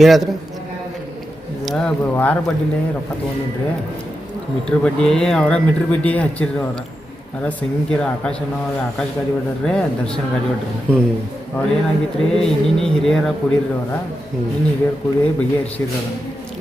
ಏನಾಯ್ತು ಈಗ ವಾರ ಬಡ್ಡಿಲೇ ರೊಕ್ಕ ತೊಗೊಂಡಿದ್ರಿ. ಮೀಟ್ರ್ ಬಡ್ಡಿ ಅವರ ಮೀಟ್ರ್ ಬಡ್ಡಿ ಹಚ್ಚಿರ್ರಿ ಅವ್ರ. ಅದ ಸಂಗೀರ ಆಕಾಶನ ಆಕಾಶ ಗಾಡಿ ಹೊಡ್ರಿ ದರ್ಶನ್ ಗಾಡಿ ಹೊಡ್ರಿ. ಅವ್ರು ಏನಾಗಿತ್ತು ರೀ ನಿನ್ನೆ ಹಿರಿಯರ ಕುಡಿರ್ರಿ ಅವ್ರ. ಇನ್ನು ಹಿರಿಯರು ಕುಡಿ ಬಗೆಹರಿಸಿರ್ರಿ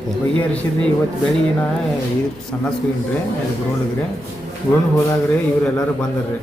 ಬಗೆ ಬಗೆಹರಿಸಿದ್ರಿ ಇವತ್ತು ಬೆಳಿಗ್ಗೆ ನಾ ಇದು ಸಣ್ಣ ಹೋಗಿನಿ ರೀ ಅಲ್ಲಿ ಗ್ರೌಂಡಿಗೆ ರೀ ಗ್ರೌಂಡ್ ಹೋದಾಗ ರೀ ಇವರೆಲ್ಲರೂ ಬಂದರ್ರಿ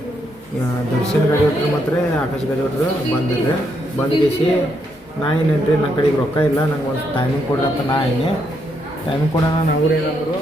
ದರ್ಶನ ದರ್ಶನ್ ಗಾಡಿ ಹೊಟ್ರಿ ಮಾತ್ರ ಆಕಾಶ್ ಗಾಡಿ ಹೊಟ್ರು ಬಂದರ್ರಿ ಬಂದು ಕೇಸಿ ಏನೇನು ರೀ ನನ್ನ ಕಡೆಗೆ ರೊಕ್ಕ ಇಲ್ಲ ನಂಗೆ ಒಂದು ಟೈಮಿಂಗ್ ಕೊಡ್ರಿ ಅಂತ ನಾ ಏನೇ ಟೈಮಿಂಗ್ ಕೊಡೋಣ ಅವ್ರು ಏನಂದರು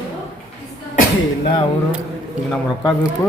ಇಲ್ಲ ಅವರು ಈಗ ನಮ್ಗೆ ರೊಕ್ಕ ಬೇಕು.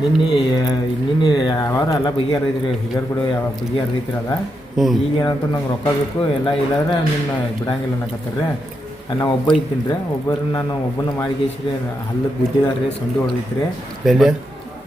ನಿನ್ನೆ ನಿನ್ನೆ ಯಾವಾರ ಎಲ್ಲ ಬಗೆಹರಿದ್ರಿ ಹಿರಿಯರು ಕೂಡ ಯಾವ ಅದ ಈಗ ಏನಂತ ನಂಗೆ ರೊಕ್ಕ ಬೇಕು ಎಲ್ಲ ಇಲ್ಲಾಂದ್ರೆ ನಿನ್ನ ಬಿಡಂಗಿಲ್ಲ ಅನ್ನಕತ್ತಾರ್ರಿ. ನಾ ಒಬ್ಬ ಇದ್ದೀನಿ ರೀ ಒಬ್ಬರು ನಾನು ಒಬ್ಬನ ಮಾಡಿಗೇಸ್ರಿ ಹಲ್ಲಕ್ಕೆ ಬಿದ್ದಿದಾರೆ ರೀ ಸಂಧಿ ಹೊಡೆದಿತ್ತು ಎಲ್ಲಿ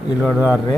ಇಲ್ಲಿ ಹೊಡೆದಾರ್ರಿ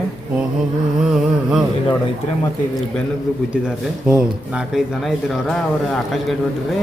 ಇಲ್ಲಿ ಹೊಡೆದೈತ್ರಿ ಮತ್ತು ಇದು ಬೆನ್ನದ್ದು ಗುದ್ದಿದಾರೆ ಹ್ಞೂ. ನಾಲ್ಕೈದು ಜನ ಇದ್ರು ಅವ್ರ ಅವ್ರ ಆಕಾಶ್ ಗಾಡಿ ಹೊಟ್ರಿ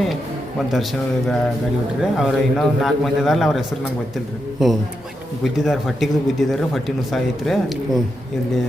ಮತ್ತು ದರ್ಶನ ಗಾಡಿ ಹೊಟ್ರಿ ಅವ್ರ ಇನ್ನೊಂದು ನಾಲ್ಕು ಮಂದಿ ಅದಾರಲ್ಲ ಅವ್ರ ಹೆಸರು ನಂಗೆ ಗೊತ್ತಿಲ್ಲ ರೀ ಹ್ಞೂ. ಗುದ್ದಿದ್ದಾರೆ ಫಟ್ಟಿಗೆ ಗುದ್ದಿದ್ದಾರೆ ಫಟ್ಟಿ ನುಸ ಐತ್ರಿ ಇಲ್ಲಿ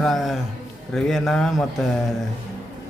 ರಾ- ರವಿ ಅಣ್ಣ ಮತ್ತು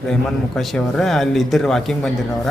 ರೇಮನ್ ಮುಖಾಶಿ ಅವ್ರ ಅಲ್ಲಿ ಇದ್ದರು ವಾಕಿಂಗ್ ಬಂದಿರ ಅವ್ರ.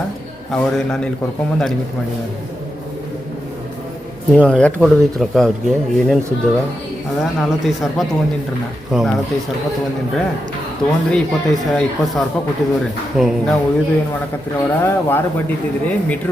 ಅವ್ರು ನಾನು ಇಲ್ಲಿ ಕರ್ಕೊಂಬಂದು ಅಡ್ಮಿಟ್ ಮಾಡಿದ್ದಾರೆ ನೀವು ಎಷ್ಟು ಕೊಡೋದೈತಿ ರೊಕ್ಕ ಅವ್ರಿಗೆ? ಏನೇನು ಸುದ್ದಿ ಅದ ನಲ್ವತ್ತೈದು ಸಾವಿರ ರೂಪಾಯಿ ತೊಗೊಂಡಿನಿ ರೀ ನಾ. ಹ್ಮ್. ನಲ್ವತ್ತೈದು ಸಾವಿರ ರೂಪಾಯಿ ತೊಗೊಂಡಿನಿ ರೀ ತೊಗೊಂಡ್ರಿ ಇಪ್ಪತ್ತೈದು ಸಾವಿರ ಇಪ್ಪತ್ತು ಸಾವಿರ ರೂಪಾಯಿ ಕೊಟ್ಟಿದ್ವು ರೀ ಹ್ಞೂ ನಾವು ಉಳಿದು ಏನು ಮಾಡಕತ್ತೀರಿ ಅವ್ರ? ವಾರ ಬಡ್ಡಿ ಇದ್ದಿದ್ರಿ ಮೀಟ್ರ್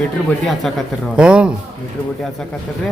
ಮೀಟ್ರ್ ಬಡ್ಡಿ ಹಚ್ಚಾಕತ್ತೀರಿ ಅವ್ರು. ಹ್ಞೂ ಮೀಟ್ರ್ ಬಡ್ಡಿ ಹಚ್ಚಾಕತ್ತೀರಿ.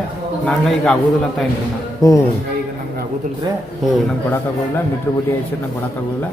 ನಂಗೆ ಈಗ ಆಗೋದಿಲ್ಲ ಅಂತ ಏನ್ರಿ ನಾ. ಹ್ಞೂ ಈಗ ನಂಗೆ ಆಗೋದಿಲ್ಲ ರೀ ಹ್ಮ್. ನಂಗೆ ಕೊಡೋಕ್ಕಾಗೋದಿಲ್ಲ ಮೀಟ್ರ್ ಬಡ್ಡಿ ಹಚ್ಚಿದ್ರೆ ನಂಗೆ ಕೊಡೋಕ್ಕಾಗೋದಿಲ್ಲ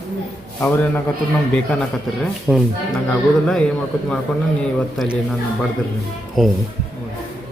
ಅವ್ರು ಏನಾಗತ್ತೀರಿ ನಂಗೆ ಬೇಕನ್ನಕತ್ತೀರಿ ಹ್ಞೂ ನಂಗೆ ಆಗೋದಿಲ್ಲ ಏನು ಮಾಡ್ಕೊತ ಮಾಡ್ಕೊಂಡು ನೀ ಇವತ್ತು ಅಲ್ಲಿ ನಾನು ಬಡ್ದ್ರಿ ಹ್ಞೂ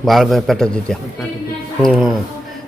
ಭಾಳ ಪೆಟ್ಟದೈತಿ ಹ್ಞೂ ಹ್ಞೂ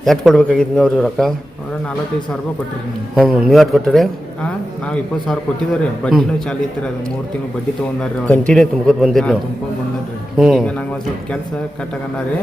ಎಷ್ಟು ಕೊಡ್ಬೇಕಾಗಿತ್ತು ನೀವು ಅವ್ರಿಗೆ ರೊಕ್ಕ? ಅವ್ರ ನಾಲ್ಕೈದು ಸಾವಿರ ರೂಪಾಯಿ ಕೊಟ್ಟಿರಿ ಹ್ಞೂ ನೀವು ಎಷ್ಟು ಕೊಟ್ಟರೆ? ಹಾಂ ನಾವು ಇಪ್ಪತ್ತು ಸಾವಿರ ಕೊಟ್ಟಿದ್ದೇವೆ ರೀ ಬಡ್ಡಿನೂ ಚಾಲು ಇತ್ತು ಅದು ಮೂರು ತಿಂಗಳು ಬಡ್ಡಿ ತೊಗೊಂಡಾರ್ರಿ ಅವ್ರು. ಕಂಟಿನ್ಯೂ ತುಂಬ್ಕೊತ ಬಂದಿರಿ ನೀವು. ತುಂಬ್ಕೊಂಡು ಬಂದ್ರಿ ಈಗ ನಂಗೆ ಒಂದು ಸ್ವಲ್ಪ ಕೆಲಸ ಕಟ್ಟಕಂದಾರಿ ರೀ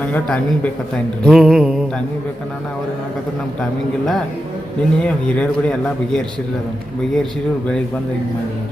ನಂಗೆ ಟೈಮಿಂಗ್ ಬೇಕತ್ತ ಏನ್ರಿ ಹ್ಞೂ ಹ್ಞೂ ಹ್ಞೂ ಟೈಮಿಂಗ್ ಬೇಕನ್ನ ಅವ್ರು ಏನಾಗತ್ತಾರೆ ನಮ್ಮ ಟೈಮಿಂಗ್ ಇಲ್ಲ. ನಿನ್ನೆ ಹಿರಿಯರು ಕೂಡ ಎಲ್ಲ ಬಗೆಹರಿಸಿರಿ ಅದು ಬಗೆಹರಿಸಿದ್ರು ಬೆಳಿಗ್ಗೆ ಬಂದು ಹಿಂಗೆ ಮಾಡಿದ್ರು.